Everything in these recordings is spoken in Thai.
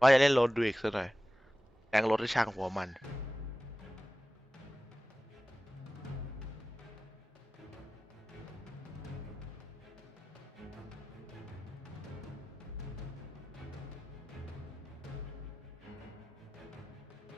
ว่าจะเล่นโรนดูอีกสักหน่อยแรงรถที่ช่างหัวมัน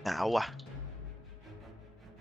หนาวว่ะ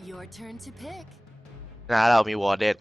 Your turn to pick. ชนะเรามีวอร์เดน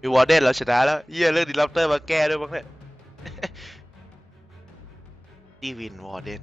มีวอร์เดนเราชนะแล้วเยี่ยเรื่องดิลัปเตอร์มาแก้ด้วยมั้งเนี่ย ดีวินวอร์เดน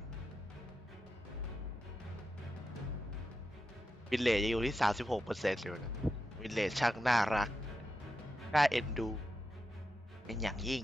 วินเลจยังอยู่ที่ 36เปอร์เซ็นต์อยู่นะวินเลจช่างน่ารัก น่าเอ็นดู เป็นอย่างยิ่ง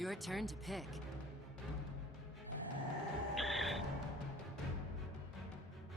Your turn to pick.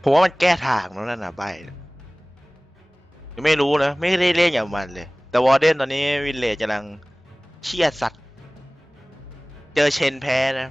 ผมว่ามันแก้ทางแล้วนั่นนะใบยังไม่รู้นะ ไม่ได้เล่นอย่างมันเลย แต่วอร์เดนตอนนี้วินเลจกำลังเชียดสัตว์ เจอเชนแพ้นะ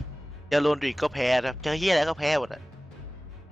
เจอโรนดริกก็แพ้นะเจอเฮียอะไรก็แพ้หมดอะ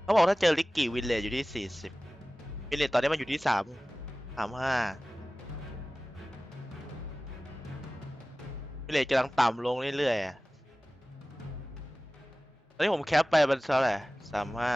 เขาบอกถ้าเจอลิกกี้วินเลจอยู่ที่สี่สิบวินเลจตอนนี้มันอยู่ที่สามสามห้า เลจกำลังต่ำลงเรื่อยๆอะตอนนี้ผมแคปไปมันเท่าไหร่สามห้า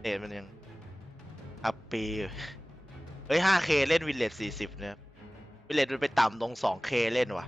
เดทมันยังอัพปีอยู่เฮ้ย 5K เล่นวินเลจ40 เนี่ย วินเลจมันไปต่ำตรง 2K เล่นว่ะ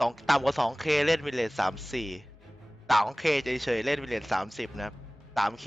สองต่ำกว่า 2K เล่นวินเลจ34 2K เฉยๆเล่นวินเลจ30 นะครับ 3K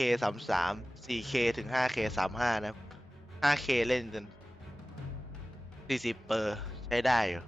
33 4K ถึง 5K 35 นะครับ 5K เล่นจน40 เปอร์ ใช้ได้อยู่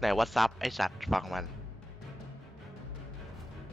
ไหนวัดซับไอสัตว์ฟังมัน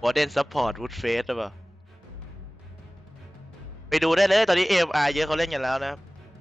วอร์เดนซัพพอร์ตวูดเฟสหรือเปล่าไปดูได้เลยตอนนี้ AMR เยอะเขาเล่นกันแล้วนะ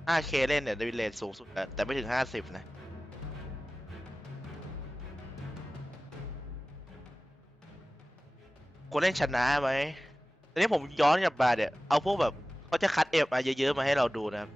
5K เล่นเนี่ยวิเลทสูงสุดแต่ไม่ถึง 50 นะควรเล่นชนะไหมตอนนี้ผมย้อนกลับมาเนี่ย เอาพวกแบบเขาจะคัด AMR เยอะๆ มาให้เราดูนะครับ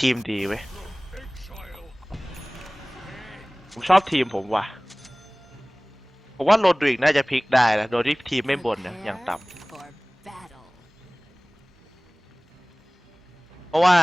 ทีมดีเว้ย ผมชอบทีมผมว่ะ ผมว่าโรดริกน่าจะพลิกได้นะ โดยที่ทีมไม่บ่นนะอย่างต่ Prepare for battle. ำเพราะว่า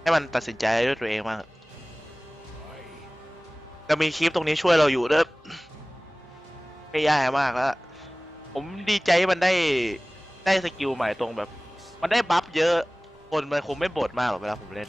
ให้มันตัดสินใจด้วยตัวเองบ้างจะมีคลิปตรงนี้ช่วยเราอยู่เด้อ ไม่ยากมากแล้ว ผมดีใจมันได้ได้สกิลใหม่ตรงแบบ มันได้บัฟเยอะ คนมันคงไม่บ่นมากหรอกเวลาผมเล่น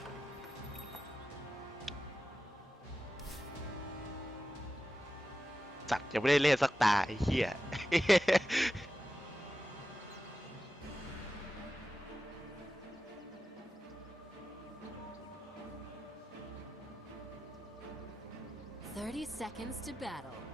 สัตว์ยังไม่ได้เล่นสักตา ไอ้เหี้ย 30 seconds to battle.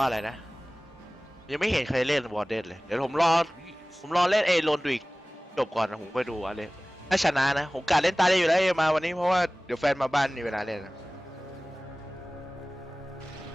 ว่าอะไรนะ ยังไม่เห็นใครเล่นวอร์เดนเลย เดี๋ยวผมรอ ผมรอเล่นเอโรนดูอีกจบก่อนนะผมไปดูอะไรถ้าชนะนะผมกาเล่นตาได้อยู่แล้วเอมาวันนี้เพราะว่าเดี๋ยวแฟนมาบ้านมีเวลาเล่นนะ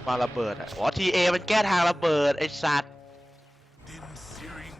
มาระเบิดอะอ๋อทีเอมันแก้ทางระเบิดไอ้สัตว์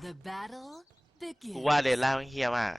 The battle กูว่าเลน begins. ล่างมันเฮี้ยมาก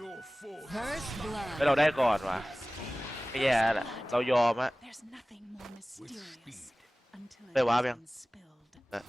No force. First ไม่เรา blood. ได้ก่อนวะไม่แย่แล้วแหละเรายอมอะ There's nothing more mysterious until it Wait, has what happened? been spilled. Uh.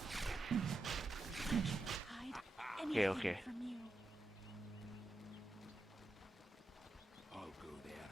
Hide Okay, anything okay. from you. I'll go there.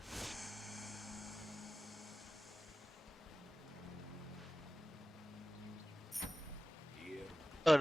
เออ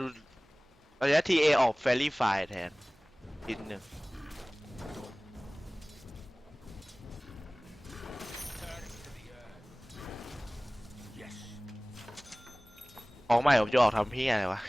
ตอนนี้ทีเอออกแฟรี่ไฟแทนนิดหนึ่ง ของใหม่ผมจะออกทำพี่อะไรวะ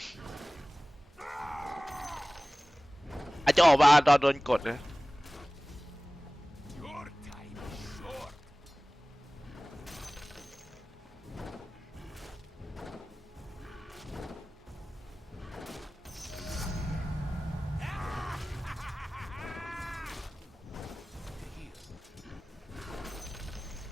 อาจจะออกมาตอนโดนกดนะ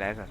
ไก่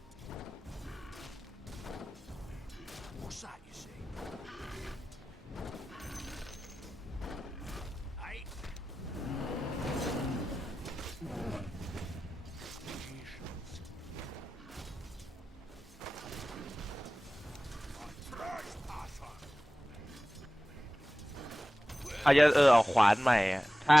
อาจจะเออเอาขวานใหม่อะถ้า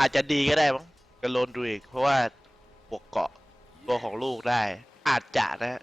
อาจจะดีก็ได้มั้งกระโลนดูอีก เพราะว่าปกเกาะตัวของลูกได้ อาจจะนะ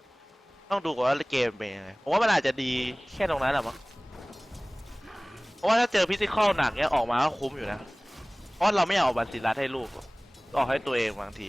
ต้องดูก่อนว่าเกมเป็นยังไงผมว่ามันอาจจะดีแค่ตรงนั้นแหละมั้งเพราะว่าถ้าเจอพิซิคอลหนักเนี้ยออกมาก็คุ้มอยู่นะ เพราะเราไม่อยากออกบัตรศิลัดให้ลูกหรอกออกให้ตัวเองบางที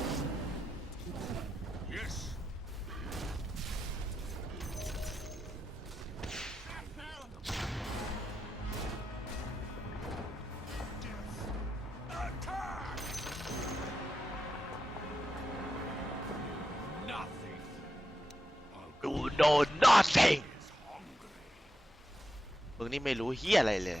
งนี่ไม่รู้เฮียอะไรเลย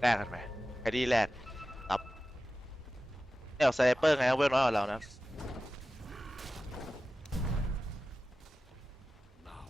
แลกกันไหมใครดีแลกรับเนี่เอาสไนเปอร์ไงเวลน้อยกว่าเรานะ Now.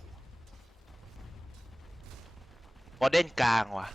บอเด่นกลางว่ะ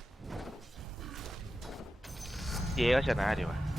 เจก็ชนะดีว่ะ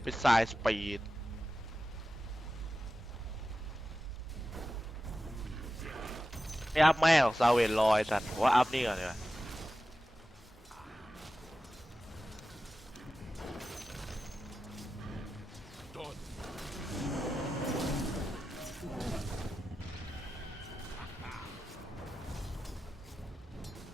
ตบไปซายสปีดไปอัพแม่ของซาเวนลอยสัตว์ผมว่าอัพนี่ก่อนเลย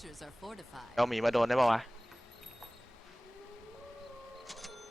structures are fortified. เอาหมีมาโดนได้ป่าวะ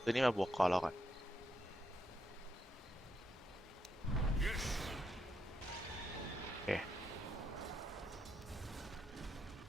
ตัวนี้มาบวกก่อนเราก่อน yes. โอเค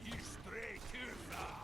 You stray too far.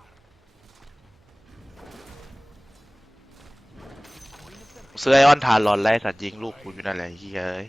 ซื้อไอออนทานรอนไล่สัตว์ยิงลูกกูอยู่นั่นแหละเฮ้ยเอ้ย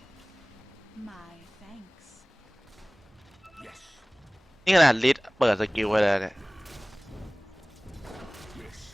นี่ขนาดลิสเปิดสกิลไว้แล้วเนี่ย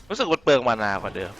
รู้สึกมันเปลืองมานากว่าเดิม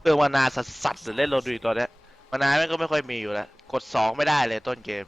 เปลืองมานาสัสๆหรือเล่นโรดูอีตอนเนี้ยมานาแม่งก็ไม่ค่อยมีอยู่แล้ว กดสองไม่ได้เลยต้นเกม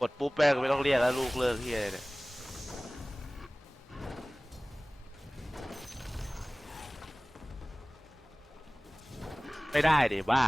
กดปุ๊บแม่งก็ไม่ต้องเรียกแล้วลูกเลิกที่อะไรเนี่ย ไม่ได้ดิบ้า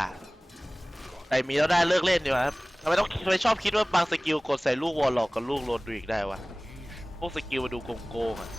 แต่มีแล้วได้เลิกเล่นดีกว่าครับทำไมต้องทำไมชอบคิดว่าบางสกิลกดใส่ลูกวอลล็อกกับลูกโรดริกได้วะพวกสกิลมาดูโกงๆอะ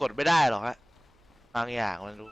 กดไม่ได้หรอกฮะบางอย่างมันรู้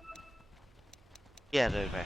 เหี้ยเลยไป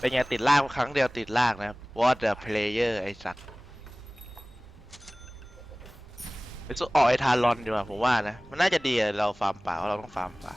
เป็นไงติดลากครั้งเดียวติดลากนะครับ What the player ไอสัตว์ไปสู้ออกไอทารอนดีกว่าผมว่านะ มันน่าจะดีเราฟาร์มป่าเพราะเราต้องฟาร์มป่า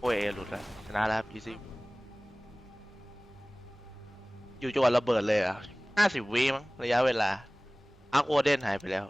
โอ้ยเอหลุดแล้วชนะแล้วครับพีซีอยู่จังหวัดระเบิดเลยอะห้าสิบวิมั้งระยะเวลาอาร์ควอร์เดนหายไปแล้ว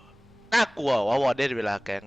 น่ากลัวว่าวอร์เดนเวลาแกง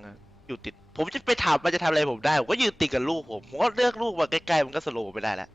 อยู่ติด ผมจะไปถามมันจะทำอะไรผมได้ ผมก็ยืนติดกับลูกผม ผมก็เลือกลูกมาใกล้ๆ มันก็สโลว์ไปได้แล้ว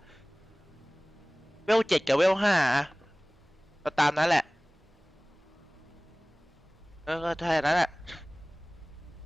เวลเจ็ดกับเวลห้าอะก็ตามนั้นแหละเออก็แค่นั้นแหละ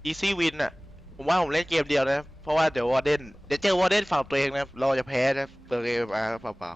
easy win อะ ผมว่าผมเล่นเกมเดียวนะ เพราะว่าเดี๋ยววอร์เดนเดี๋ยวเจอวอร์เดนฝั่งตัวเองนะ เราจะแพ้นะตัวเองมาเปล่า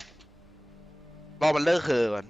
ๆรอมันเลิกเห่อก่อน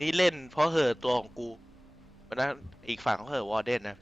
นี่เล่นเพราะเห่อตัวของกูเพราะนั้นอีกฝั่งเขาเห่อวอร์เดนนะ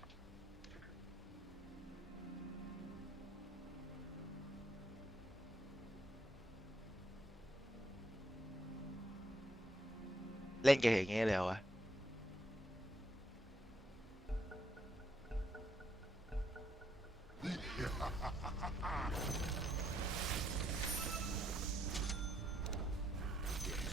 เล่นเกมอย่างเงี้ยเลยวะ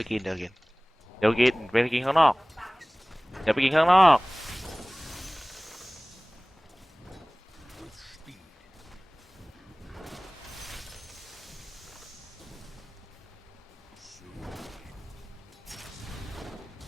ดี๋ยวกินเดี๋ยวกินเดี๋ยวกินไปกินข้างนอกเดี๋ยวไปกินข้างนอก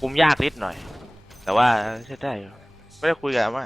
คุมยากนิดหน่อย แต่ว่าใช้ได้อยู่ไม่ได้คุยกันว่า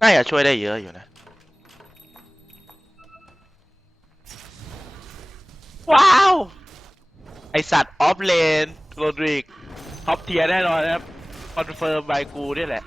น่าจะช่วยได้เยอะอยู่นะ ว้าว ไอสัตว์ออฟเลนโรดริกท็อปเทียร์แน่นอนนะครับ คอนเฟิร์มบายกูนี่แหละ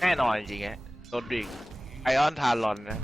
แน่นอนจริงๆฮะโรดริกไอออนทารอนนะ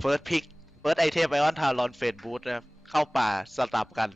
เฟิร์สพิกเฟิร์สไอเทมไอออนทารอนเฟดบูธนะครับ เข้าป่าสตับกัน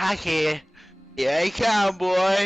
5K เดี๋ยวไอ้ข้ามบอย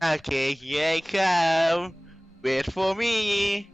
Okay, here I come. Wait for me.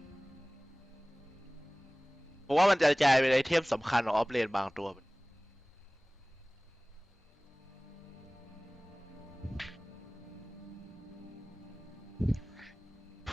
ผมว่ามันจะกระจายเป็นไอเทมสำคัญของออฟเลนบางตัว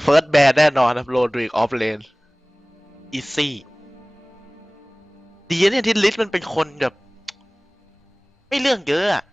เฟิร์สแบนแน่นอนครับโรดริกออฟเลนอีซี่ดีเนี่ยที่ลิสต์มันเป็นคนแบบ ไม่เรื่องเยอะอะ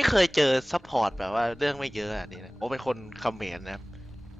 ไม่เคยเจอซัพพอร์ตแบบว่าเรื่องไม่เยอะอะนี่นะโอ้เป็นคนคอมเขมนนะครับ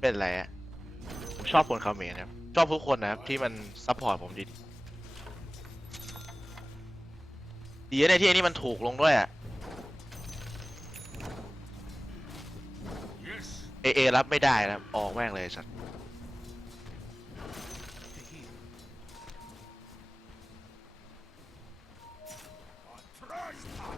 เป็นไรอะผมชอบคนคอมเขมนนะครับ ชอบทุกคนนะครับที่มันซัพพอร์ตผมดีดีนะเนี่ยที่อันนี้มันถูกลงด้วยอะ Yes. เอเอรับไม่ได้นะครับออกแม่งเลยสัตว์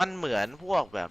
มันเหมือนพวกแบบ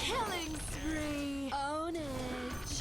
Killing spree. Ownage.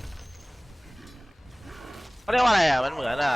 เขาเรียกว่าอะไรอะ มันเหมือนอะ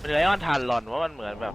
มันเหมือนไอออนทานลอนว่ามันเหมือนแบบ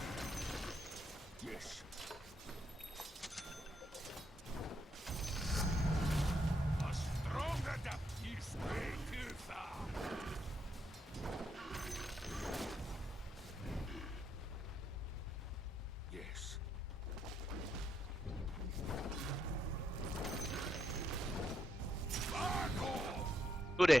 ดิ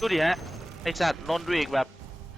ดูดิฮะ ไอสัตว์นนท์ดูอีกแบบ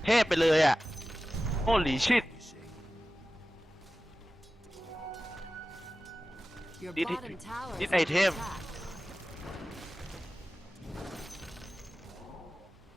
เทพไปเลยอะโอ้หลีชิด Your Did it- bottom tower did is under item. attack.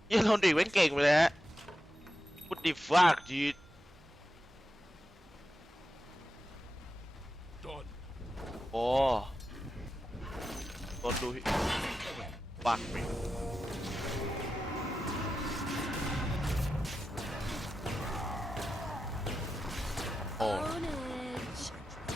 ยี่นนท์ดูอีกเป็นเก่งไปเลยฮะพุดดิฟากจี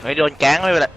เฮ้ยโดนแก๊งไม่เป็นไร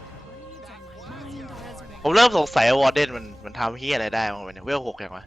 ผมเริ่มสงสัยวอร์เดนมันมันทำเฮียอะไรได้บ้างวะเนี่ยเวลหกยังวะ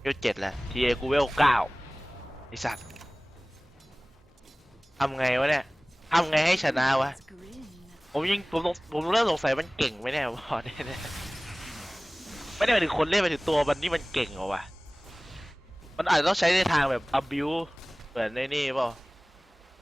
เวลเจ็ดแล้วทีเอกูเวลเก้าไอสัตว์ทำไงวะเนี่ยทำไงให้ชนะวะผมยิงผมสงผมเริ่มสงสัยมันเก่งไหมเนี่ยวอร์เดนไม่ได้หมายถึงคนเล่นหมายถึงตัวมันนี่มันเก่งเหรอวะมันอาจจะต้องใช้ในทางแบบ abuse เหมือนในนี่เปล่า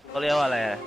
เขาเรียกว่าอะไรอะ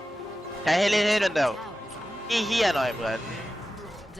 ใช้ให้เล่นให้มันแบบ Towers are- อี้เฮียหน่อยเหมือน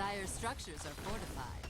Dire structures are fortified.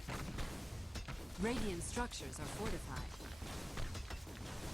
Radiant structures are fortified.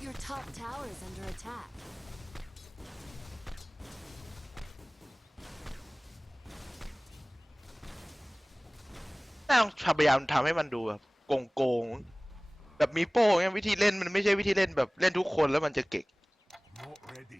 Your top tower is under attack. ต้องพยายามทำให้มันดูแบบโกงๆแบบมีโป้เงี้ยวิธีเล่นมันไม่ใช่วิธีเล่นแบบเล่นทุกคนแล้วมันจะเก่ง Not ready.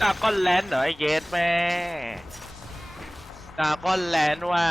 ดาก้อนแลนด์เหรอไอเยสแม่ดาก้อนแลนด์ว่า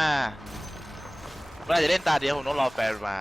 เร่จะเล่นตาเดียวผมต้องรอแฟนมา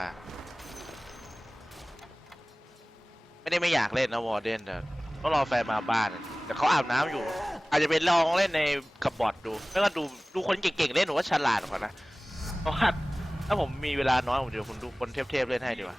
ไม่ได้ไม่อยากเล่นนะวอร์เดนแต่ต้องรอแฟนมาบ้าน แต่เขาอาบน้ำอยู่ อาจจะเป็นลองเล่นในกับบอทดูไม่ก็ดูดูคนเก่งๆเล่นหนูว่าฉลาดกว่านะเพราะว่าถ้าผมมีเวลาน้อยผมเดี๋ยวผมดูคนเทพๆเล่นให้ดีกว่า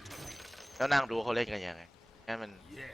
แล้วนั่งดูเขาเล่นกันยังไงงั้นมัน Yes.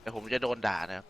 เดี๋ยวผมจะโดนด่านะครับ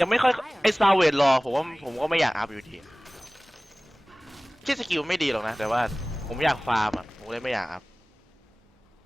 ยังไม่ค่อย under fire. ไอ้ซาเวดรอผมว่าผมก็ไม่อยากอัพอยู่ดีที่สกิลไม่ดีหรอกนะ แต่ว่าผมอยากฟาร์มอะผมเลยไม่อยากอัพ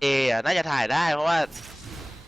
เออะน่าจะถ่ายได้เพราะว่า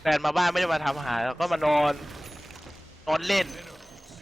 แฟนมาบ้านไม่ได้มาทำอาหารแล้วก็มานอนนอนเล่น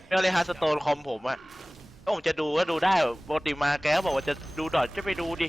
ไม่เอาเลยฮาร์สโตนคอมผมอะถ้าผมจะดูก็ดูได้ปกติมาแกก็บอกว่าจะดูดอทจะไปดูดิ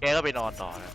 แกก็ไปนอนต่อนะ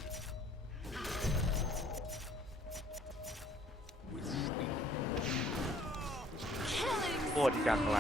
โคตรจังไร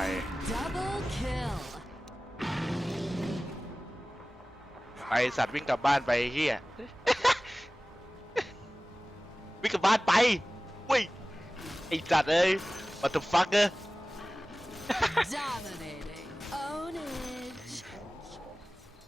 double kill. ไปสัตว์วิ่งกลับบ้านไปไอ้เฮีย วิ่งกลับบ้านไปอุ้ยไอสัตว์เอ้ย what the fuck เออ Dominating. Ownage.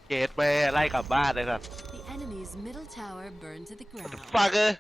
เกตไปไล่กลับบ้านเลยสัตว์ The enemy's middle tower burned to the what the ground. fuck เออ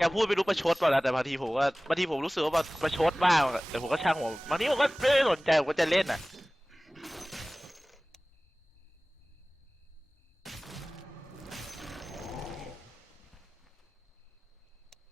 แกพูดไม่รู้ประชดป่ะนะแต่บางทีผมก็บางทีผมรู้สึกว่ามันประชดบ้างแต่ผมก็ช่างหัวบางทีผมก็ไม่ได้สนใจผมก็จะเล่นอะ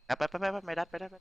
อะไปไปไปไปไม่ดัดไปได้ไป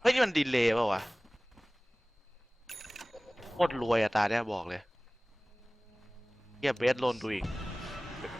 เฮ้ยนี่มันดีเลย์เปล่าวะโคตรรวยอะตาเนี่ยบอกเลยเฮียเบสโลนดูอีก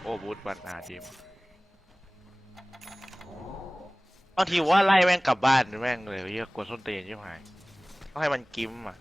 โอ้บูธบันอาทีม บางทีว่าไล่แม่งกลับบ้านแม่งเลยเฮียกดส้นเตีนใช่ไหมต้องให้มันกิมอะ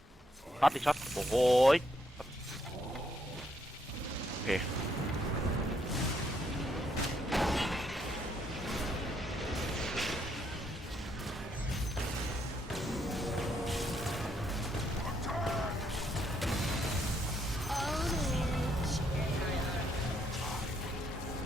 ช็อตติช็อตโอ้โหยโอเค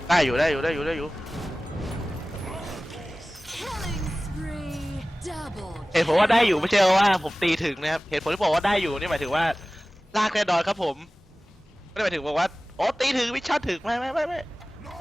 ได้อยู่ได้อยู่ได้อยู่ได้อยู่ ตุผลว่าได้อยู่ไม่ใช่ว่าผมตีถึงนะครับเหตุผลที่บอกว่าได้อยู่นี่หมายถึงว่าลากแน่นอนครับผมไม่ได้หมายถึงบอกว่าโอ้ตีถึงวิชั่นถึงไม่ไม่ไม่ไม่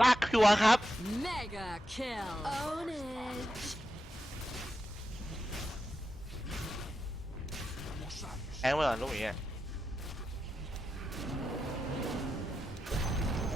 ลากชัวร์ครับ mega kill. Ownage. แทงไปก่อนลูกหมีอะ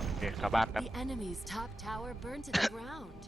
โอเคกลับบ้านครับ The enemy's top tower burned to the ground.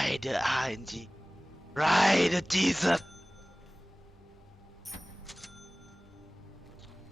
I the RNG Right the Jesus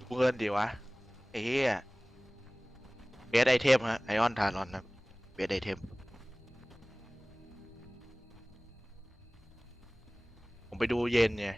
เบื่อนดีวะไอ้เหี้ยเบสไอเทมฮะไอออนทารอนครับเบสไอเทม ผมไปดูเย็นไง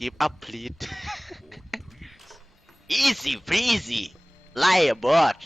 Give up please Easy breezy Lie a bird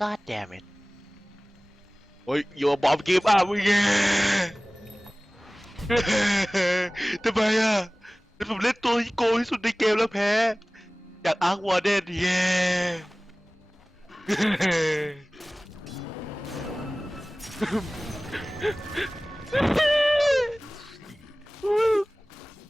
God damn it โอ้ยโยบอมกิฟต์อะมึงไงทำไมอะแล้วผมเล่นตัวที่โกงที่สุดในเกมแล้วแพ้ จากอาร์ควอร์เดนเย้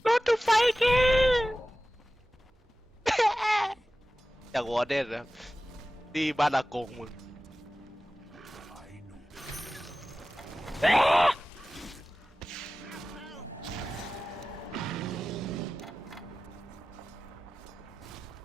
Not to fight again จากวอร์เดนนะที่บ้านอากงมึง ใ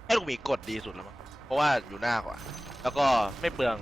ห้ลูกหมีกดดีสุดแล้วมั้ง เพราะว่าอยู่หน้ากว่า แล้วก็ไม่เปลือง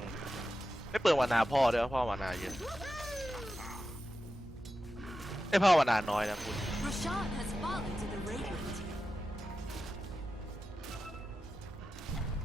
ไม่เปลืองวานาพ่อด้วยเพราะพ่อวานาเยอะไอ้พ่อวานาน้อยนะคุณ Rashad has fallen to the Radiant.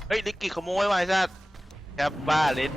เฮ้ยลิกกี้ขโมยไว้ซะแคปบ้าลิส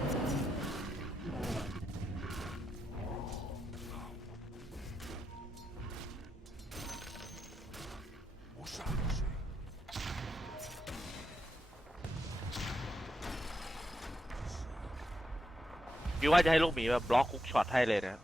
ว่าจะให้ลูกหมีแบบบล็อกคุกช็อตให้เลยนะ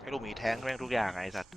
ให้ลูกหมีแทงแม่งทุกอย่างไอ้สัตว์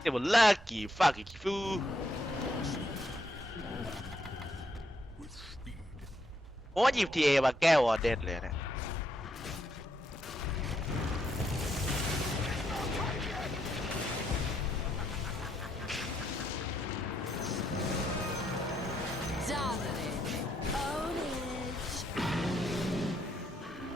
เดี๋ยวมันลากกี่ฝากกี่ฟู With speed. โอ้หยิบทีเอมาแก้วอเดนเลยเนี่ย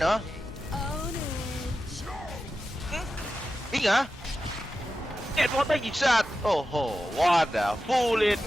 เล็ดเหรอ Ownage. จริงเหรอเอ็ดวอตได้กี่ชาติโอ้โหว่าดอะฟูลิน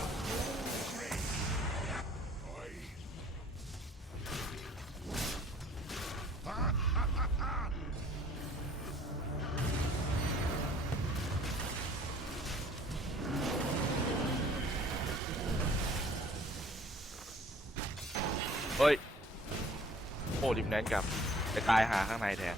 ตายหาข้างในแทน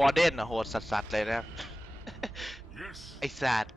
วอร์เดนอะโหดสัสๆเลยนะครับ Yes. ไอ้สัตว์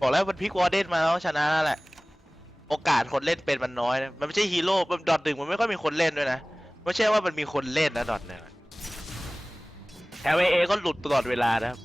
บอกแล้วมันพลิกวอร์เดนมาแล้วชนะแล้วแหละ โอกาสคนเล่นเป็นมันน้อยนะ มันไม่ใช่ฮีโร่มันดอทหนึ่งมันไม่ค่อยมีคนเล่นด้วยนะ ไม่ใช่ว่ามันมีคนเล่นนะดอทหนึ่งแอลเอก็หลุดตลอดเวลานะครับ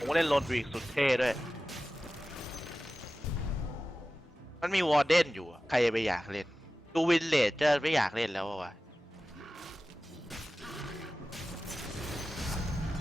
ผมก็เล่นโลนดริกสุดเท่ด้วย มันมีวอร์เดนอยู่อะใครจะไปอยากเล่น ดูวินเลจจะไม่อยากเล่นแล้วอะวะ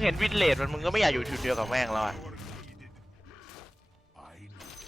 เห็นวินเลจมันมึงก็ไม่อยากอยู่ทีมเดียวกับแม่งแล้วอะ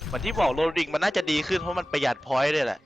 เหมือนที่บอกโรลดิงมันน่าจะดีขึ้นเพราะมันประหยัดพอยต์ด้วยแหละ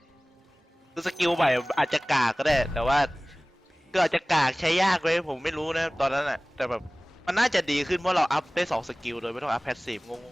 คือสกิลใหม่อาจจะกากก็ได้ แต่ว่าก็อาจจะกากใช้ยากเลยผมไม่รู้นะ ตอนนั้นแหละแต่แบบ มันน่าจะดีขึ้นเพราะเราอัพได้สองสกิลโดยไม่ต้องอัพแพสซีฟงง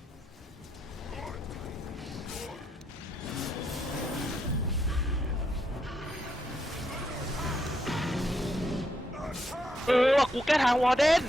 เออว่ะกูแก้ทางวอร์เดน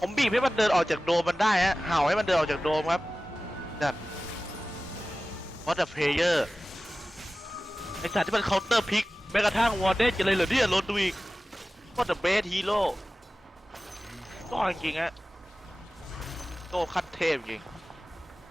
ผมบีบให้มันเดินออกจากโดมมันได้ฮะเห่าให้มันเดินออกจากโดมครับจัด What a player ไอสัตว์ที่มันเคาน์เตอร์พิกแม้กระทั่งวอร์เดนจะเลยเหรอเนี่ยโรนดูอีก What a best hero ก็จริงๆฮะโตขั้นเทพจริง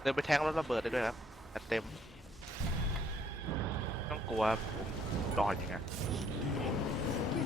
เดินไปแทงรถระเบิดได้ด้วยครับจัดเต็ม ต้องกลัวครับผมรอดอย่างเงี้ย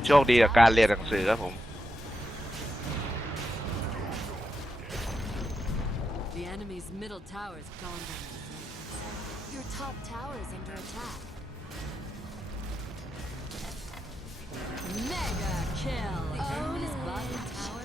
โชคดีกับการเรียนหนังสือครับผม The enemy's middle tower is gone down in flames. Your top tower is under attack. Mega kill! The enemy's bottom tower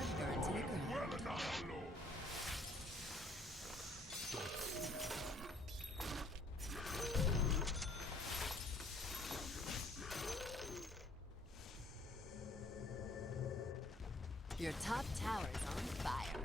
Your top tower is on fire.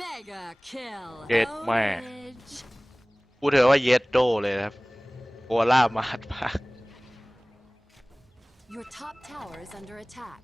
Mega kill! เจ็ดแม่ Ownage. พูดเถอะว่าเยสโดเลยนะครับโกล่ามาดมาก Your top tower is under attack.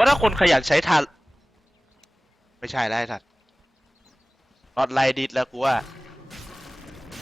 ว่าถ้าคนขยันใช้ทันไม่ใช่ได้ทันนอตไลดิดแล้วกูว่า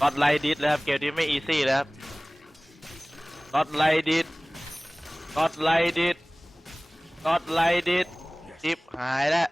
นอตไลดิดแล้วครับเกมนี้ไม่อีซี่แล้วครับนอตไลดิดนอตไลดิดนอตไลดิดจิบหายแล้ว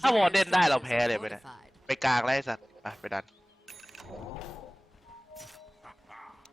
ถ้าวอร์เดนได้เราแพ้เลยไปเนี่ยไปกลางแล้วไอ้สัตว์ไปไปดัน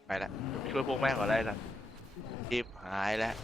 ไปละช่วยพวกแม่งก่อนได้สัตว์ จิบหายแล้ว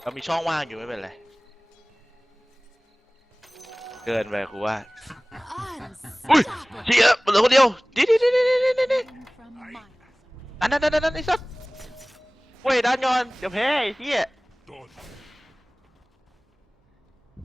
เรามีช่องว่างอยู่ไม่เป็นไร เกินไปครูว่า อุ้ย Unstoppable. เชี่ยเหลือคนเดียวดิดิดิดิดิดิดิ from miles. อันนั้นอันนั้นอันนั้นไอ้สัตว์เว้ยดันยอนเดี๋ยวแพ้ไอ้เหี้ย Done.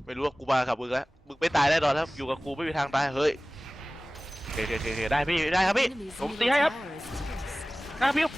ไม่รู้ว่ากูมากับมึงแล้วมึงไม่ตายแน่นอนครับอยู่กับกูไม่มีทางตายเฮ้ยโอเคโอเคโอเคได้พี่ได้ครับพี่ Enemy's ผม middle ตีให้ครับ tower is toast. นะพี่ผม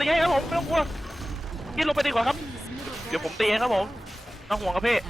ตีให้ครับผมไม่ต้องกลัวพี่ลงไปดีกว่าครับ Enemy's middle เดี๋ยวผม barracks ตีเองครับผม is น้องห่วงครับพี่ And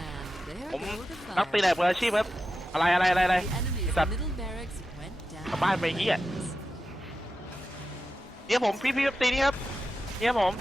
there ผม go the นักตีแหลก fire. มืออาชีพครับ อะไรอะไรอะไรอะไร The enemy's Stop. middle barracks went down. กลับบ้านไปเหี้ยเนี่ยผมพี่พี่ตีนี่ครับ เนี่ยผม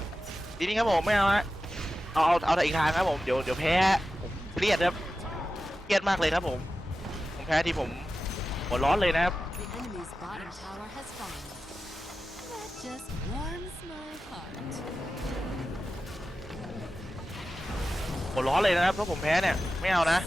ตีนี่ครับผมไม่เอาฮะเอาเอาเอาแต่อีกทางครับผมเดี๋ยวเดี๋ยวแพ้ผมเครียดครับเครียดมากเลยครับผม ผมแพ้ที่ผมหัวร้อนเลยนะครับ The enemy's bottom tower has fallen. That just warms หัวร้อนเลยนะครับเพราะผมแพ้เนี่ยไม่เอานะ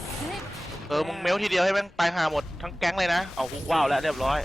เออมึงเมลทีเดียวให้แม่งตายหาหมดทั้งแก๊งเลยนะเอาฮุกว้าวแล้วเรียบร้อย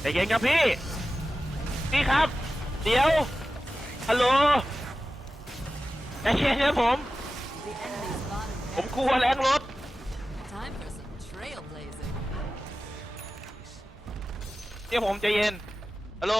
ใจเย็นครับพี่พี่ครับ เดี๋ยวฮัลโหลใจเย็นครับผม ผมกลัวแรงรถ Time for some trailblazing. เดี๋ยวผมใจเย็นฮัลโหล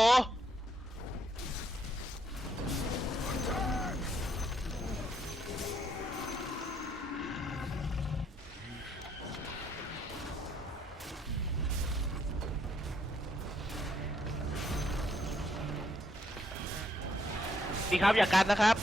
ครับอย่ากันนะครับ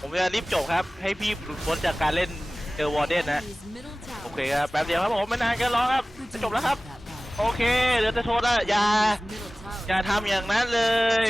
ผมจะรีบจบครับ ให้พี่หลุดพ้นจากการเล่นเจอวอร์เดนนะ Enemy's middle tower โอเคครับแป๊บเดียวครับผมไม่นานเกันรอครับ Who จะจบแล้วครับ didn't that โอเคเดี๋ยวจะโทษนะอย่า bad? Middle tower อย่าทำอย่างนั้นเลย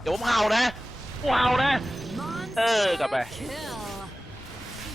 เดี๋ยวผมเห่านะกูเห่านะ Monster เออกลับไป kill.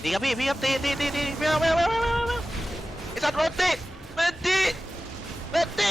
ตีครับพี่พี่ครับตีตีตีตีไม่เอาไม่เอาไม่เอาไม่เอาไม่เอาไอ้สัตว์โรตีเมนตีเมนตี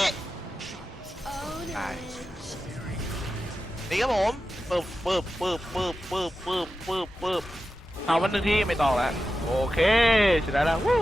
Ownage. ตีครับผม ปึ๊บปึ๊บปึ๊บปึ๊บปึ๊บปึ๊บปึ๊บปึ๊บเอาวันหนึ่งที่ไม่ต้องแล้วโอเคชนะแล้ววู้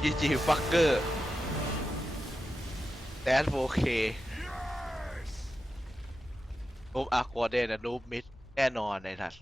จีจีฟักเกอร์แดนโอเคนูบอาควาเดนนูบมิดแน่นอนในทัน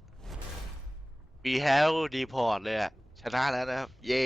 ปีแฮลดีพอร์ตเลยอะชนะแล้วนะครับ เย่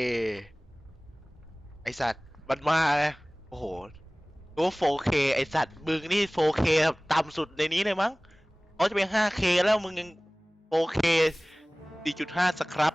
ไอสัตว์มันมาไงโอ้โห โอ้ 4K ไอสัตว์มึงนี่ 4K แบบต่ำสุดในนี้เลยมั้งเขาจะเป็น 5K แล้วมึงยัง 4K 4.5 สครับ